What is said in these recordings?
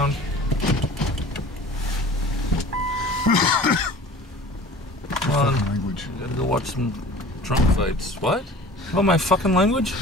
around. Come on. Language. I gotta go watch some Trump fights. What? About my fucking language?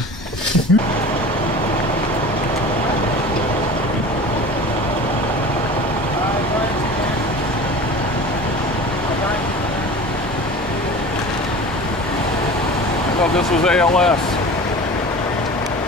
thought this was ALS.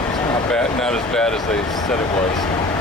It's not bad, not as bad as they said it was.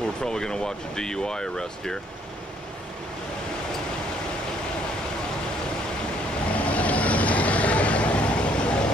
We're probably gonna watch a DUI arrest here.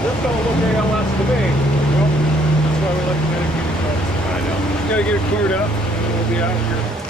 This don't look ALS to me. Well, that's why we like to medicate folks. I know. Gotta get it cleared up, and we'll be out of here.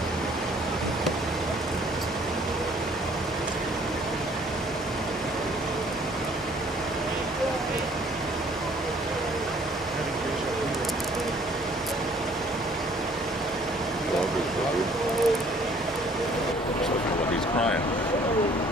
Look, he's crying.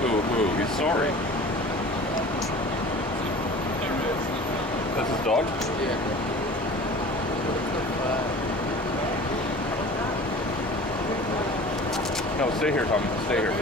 Ooh, ooh, he's sorry. Dog? No, stay here, Tommy. Stay here.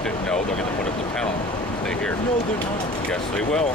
Stay, no, they're gonna put it in the kennel. Stay here. No, they're not. Yes, they will.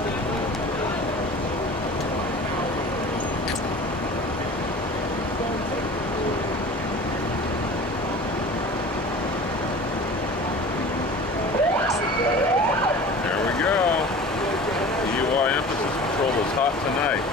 There we go. DUI emphasis control is hot tonight.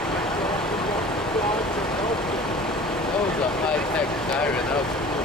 That was a high-tech siren. That was cool.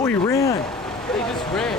Oh, he ran. They just ran.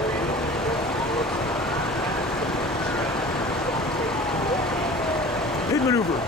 PIT maneuver.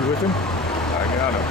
You with him? I got him.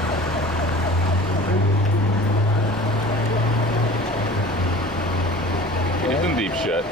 He's in deep shit.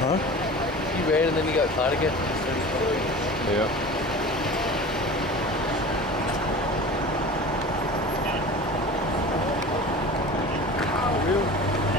Huh? You ran and then you got caught again. Just started going. Yeah.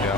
Yeah.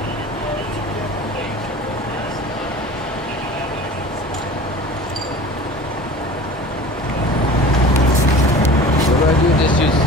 What do I do? Just use.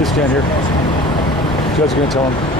Just stand here. Judge's gonna tell him. Appreciate that.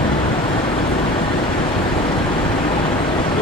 I'll ask him, see what he says. All right, man. Oh yeah, man. The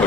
Oh,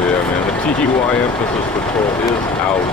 DUI emphasis patrol is out.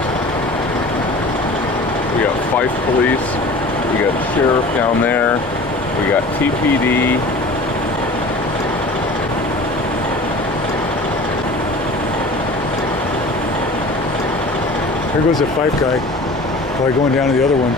We got Fife Police. We got sheriff down there. We got TPD. Here goes the Fife guy. Probably going down to the other one.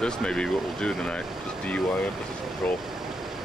This may be what we'll do tonight. Just DUI emphasis control.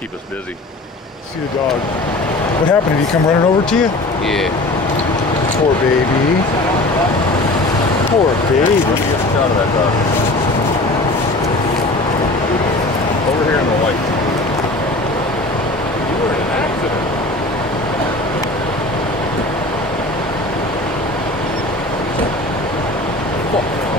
Keep us busy. See the dog. What happened? Did he come running over to you? Yeah. Poor baby. Poor baby. Let me get a shot of that dog. Over here in the light. You were in an accident.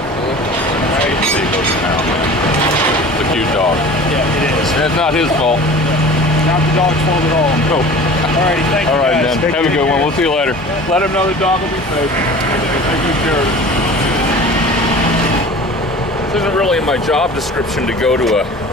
Nice. There he goes now, man. It's a cute dog. Yeah, it is. It's not his fault. Not the dog's fault at all. No. Alrighty, thank All you right, guys. man. Have a good one. We'll see you later. Let him know the dog will be safe. Take good care of it. This isn't really in my job description to go to a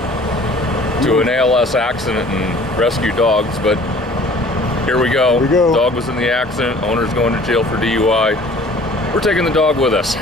to an ALS accident and rescue dogs, but here we go. Here we go. Dog was in the accident. Owner's going to jail for DUI. We're taking the dog with us.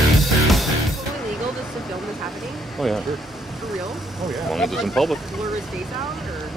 totally legal just to film this happening? Oh yeah. For real? Oh As yeah. long as it's in public. Blur his face out or?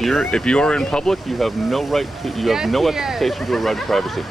You're if you are in public, you have no right to. You have no he is. expectation to a right to privacy.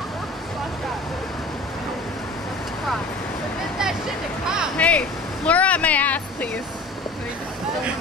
Hey, Laura at my ass, please.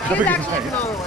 He's actually phenomenal.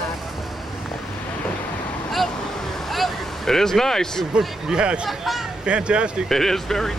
It is nice. It looked, yeah, it's fantastic. It is very.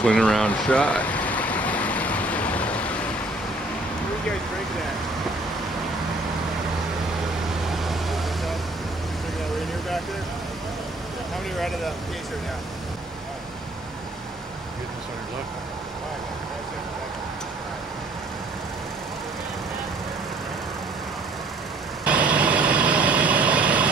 Swing around shot. Where you guys drinking at? Drinking that Rainier back there? How many are out of the case right now? Get this on your left. Alright, that's it.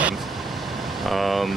Thank you. Um,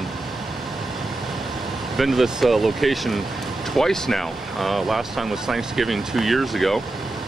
been to this uh, location twice now. Uh, last time was Thanksgiving two years ago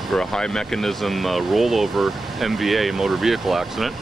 for a high mechanism uh, rollover MVA motor vehicle accident.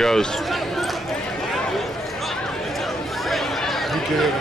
Goes. He did.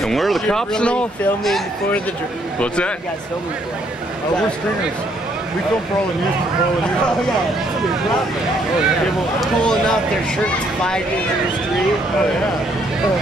And where are the cops and all? Filming before the dr- What's You guys filming before. Uh, we're stringers. We film for all the news, for all the news. Oh yeah. People pulling up their shirts fighting in the street. Oh yeah. Oh,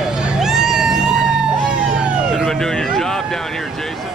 Should have been doing your job down here, Jason.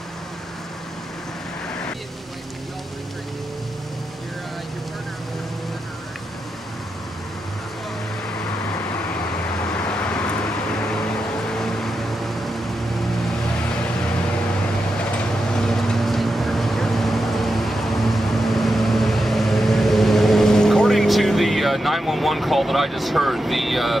According to the uh, 911 call that I just heard, the uh,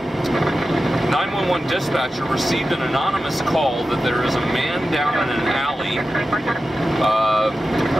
911 dispatcher received an anonymous call that there is a man down in an alley uh,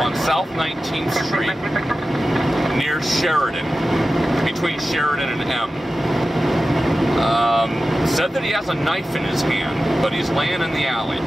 on South 19th Street near Sheridan, between Sheridan and M. Um, said that he has a knife in his hand, but he's laying in the alley.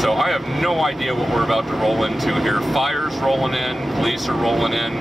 So I have no idea what we're about to roll into here. Fire's rolling in, police are rolling in,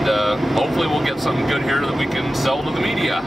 and uh, hopefully we'll get something good here that we can sell to the media.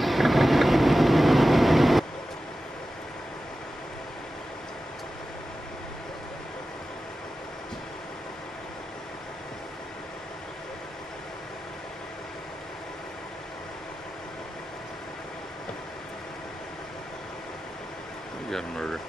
We got a murder.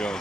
going.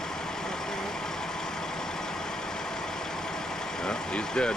He's dead.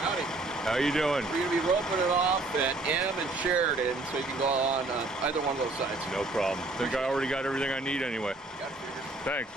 Howdy. How are you doing? We're going to be roping it off at M and Sheridan so you can go on uh, either one of those sides. No problem. I think I already got everything I need anyway. Thanks.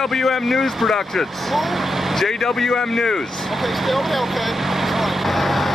JWM News Productions. JWM News. Okay, stay over there, okay?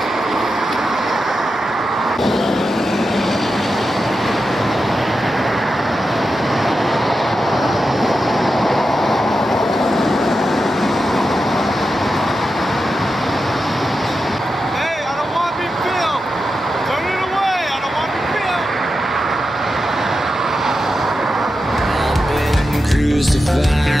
crucified